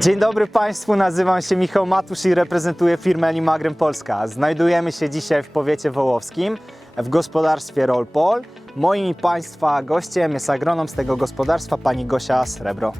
Dzień dobry Państwu, nazywam się Michał Matusz i reprezentuję firmę Limagrem Polska. Znajdujemy się dzisiaj w powiecie wołowskim w gospodarstwie Rollpol. Moim i Państwa gościem jest agronom z tego gospodarstwa, pani Gosia Srebro.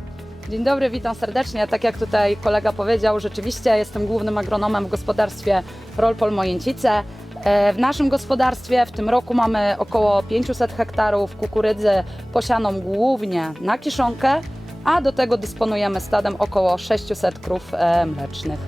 Dzień dobry, witam serdecznie. Tak jak tutaj kolega powiedział, rzeczywiście jestem głównym agronomem w gospodarstwie Rolpol Mojęcice. E, W naszym gospodarstwie w tym roku mamy około 500 hektarów kukurydzy posianą głównie na kiszonkę, a do tego dysponujemy stadem około 600 krów e, mlecznych.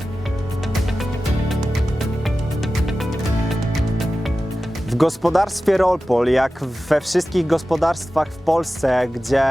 W gospodarstwie Rollpol, jak we wszystkich gospodarstwach w Polsce, gdzie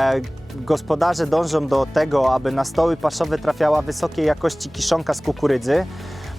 gospodarze dążą do tego, aby na stoły paszowe trafiała wysokiej jakości kiszonka z kukurydzy,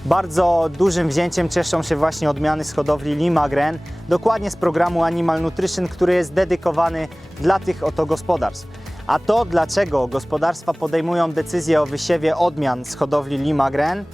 bardzo dużym wzięciem cieszą się właśnie odmiany z hodowli Limagren, dokładnie z programu Animal Nutrition, który jest dedykowany dla tych oto gospodarstw. A to, dlaczego gospodarstwa podejmują decyzję o wysiewie odmian z hodowli Limagren,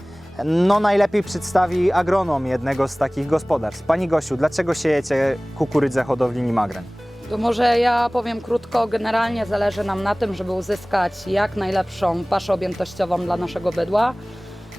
no najlepiej przedstawi agronom jednego z takich gospodarstw. Pani Gosiu, dlaczego siejecie kukurydzę hodowli Limagren? To może ja powiem krótko. Generalnie zależy nam na tym, żeby uzyskać jak najlepszą paszę objętościową dla naszego bydła.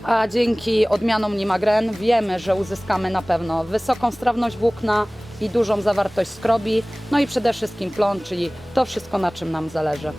A dzięki odmianom Nimagren wiemy, że uzyskamy na pewno wysoką strawność włókna i dużą zawartość skrobi, no i przede wszystkim plon, czyli to wszystko na czym nam zależy.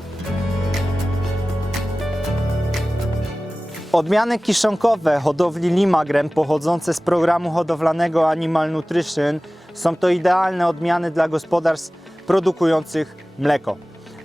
Odmiany kiszonkowe hodowli Limagren pochodzące z programu hodowlanego Animal Nutrition są to idealne odmiany dla gospodarstw produkujących mleko.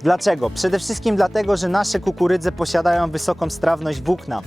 Dlaczego? Przede wszystkim dlatego, że nasze kukurydze posiadają wysoką strawność włókna,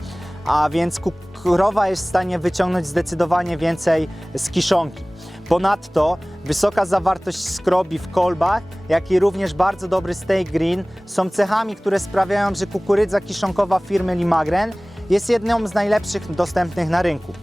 a więc ku- krowa jest w stanie wyciągnąć zdecydowanie więcej z kiszonki. Ponadto wysoka zawartość skrobi w kolbach, jak i również bardzo dobry steak green są cechami, które sprawiają, że kukurydza kiszonkowa firmy Limagren jest jedną z najlepszych dostępnych na rynku.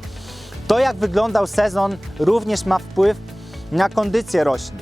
To jak wyglądał sezon również ma wpływ na kondycję roślin.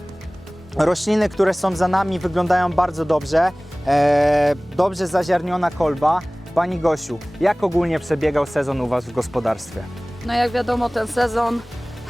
Rośliny, które są za nami wyglądają bardzo dobrze, e, dobrze zaziarniona kolba. Pani Gosiu, jak ogólnie przebiegał sezon u Was w gospodarstwie? No jak wiadomo, ten sezon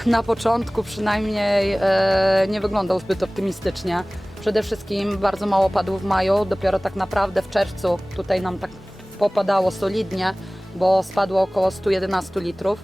na początku przynajmniej e, nie wyglądał zbyt optymistycznie. Przede wszystkim bardzo mało padło w maju, dopiero tak naprawdę w czerwcu tutaj nam tak popadało solidnie, bo spadło około 111 litrów.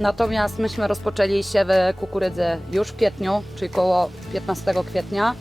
Natomiast myśmy rozpoczęli siewy kukurydzy już w kwietniu, czyli około 15 kwietnia.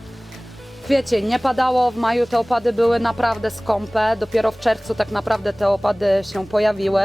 Kwiecień nie padało, w maju te opady były naprawdę skąpe, dopiero w czerwcu tak naprawdę te opady się pojawiły.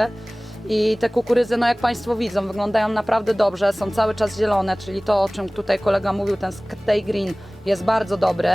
I te kukurydzy, no jak Państwo widzą, wyglądają naprawdę dobrze, są cały czas zielone, czyli to, o czym tutaj kolega mówił, ten stay green jest bardzo dobry.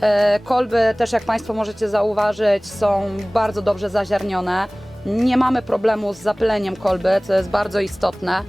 E, Kolby też, jak Państwo możecie zauważyć, są bardzo dobrze zaziarnione. Nie mamy problemu z zapyleniem kolby, co jest bardzo istotne.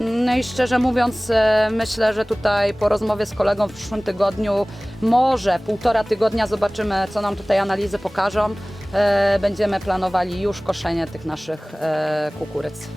No i szczerze mówiąc, e, myślę, że tutaj po rozmowie z kolegą w przyszłym tygodniu, może półtora tygodnia zobaczymy, co nam tutaj analizy pokażą. E, Będziemy planowali już koszenie tych naszych e, kukurydz.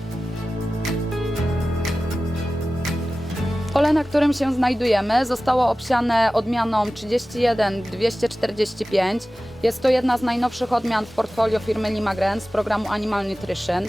Pole, na którym się znajdujemy, zostało obsiane odmianą 31245. Jest to jedna z najnowszych odmian w portfolio firmy Limagren z programu Animal Nutrition.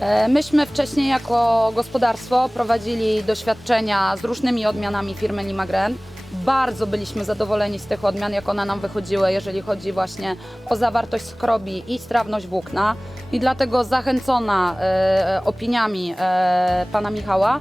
E, Myśmy wcześniej jako gospodarstwo prowadzili doświadczenia z różnymi odmianami firmy Limagren. Bardzo byliśmy zadowoleni z tych odmian, jak one nam wychodziły, jeżeli chodzi właśnie o zawartość skrobi i strawność włókna. I dlatego zachęcona e, opiniami e, pana Michała,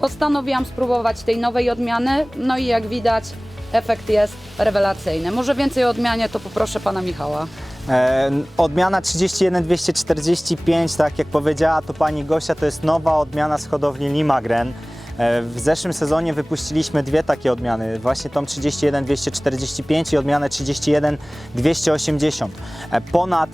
postanowiłam spróbować tej nowej odmiany. No i jak widać, efekt jest rewelacyjny. Może więcej o odmianie to poproszę pana Michała. E, odmiana 31245, tak jak powiedziała to pani Gosia, to jest nowa odmiana z hodowli Limagren. E, w zeszłym sezonie wypuściliśmy dwie takie odmiany, właśnie tą 31245 i odmianę 31280. E, ponad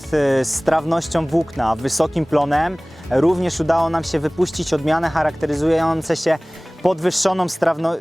strawnością włókna, wysokim plonem, również udało nam się wypuścić odmianę charakteryzujące się podwyższoną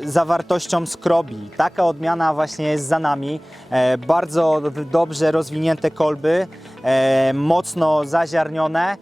zawartością skrobi. Taka odmiana właśnie jest za nami. E, bardzo dobrze rozwinięte kolby, e, mocno zaziarnione.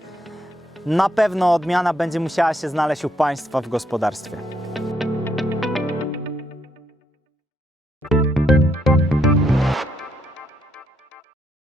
Na pewno odmiana będzie musiała się znaleźć u Państwa w gospodarstwie.